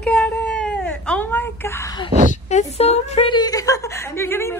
Look at it. Oh my gosh. It's, so pretty. You're getting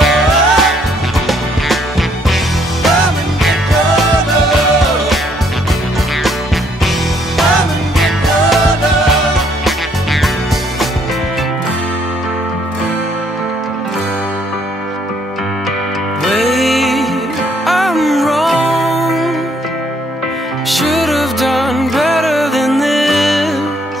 Should have done better than this.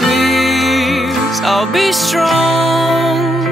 Please, I'll be strong.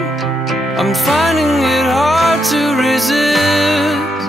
I'm finding it hard to resist.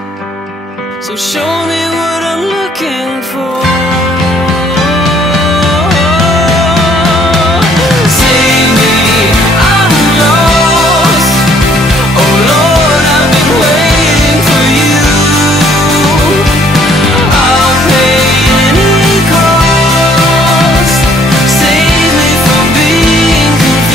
So show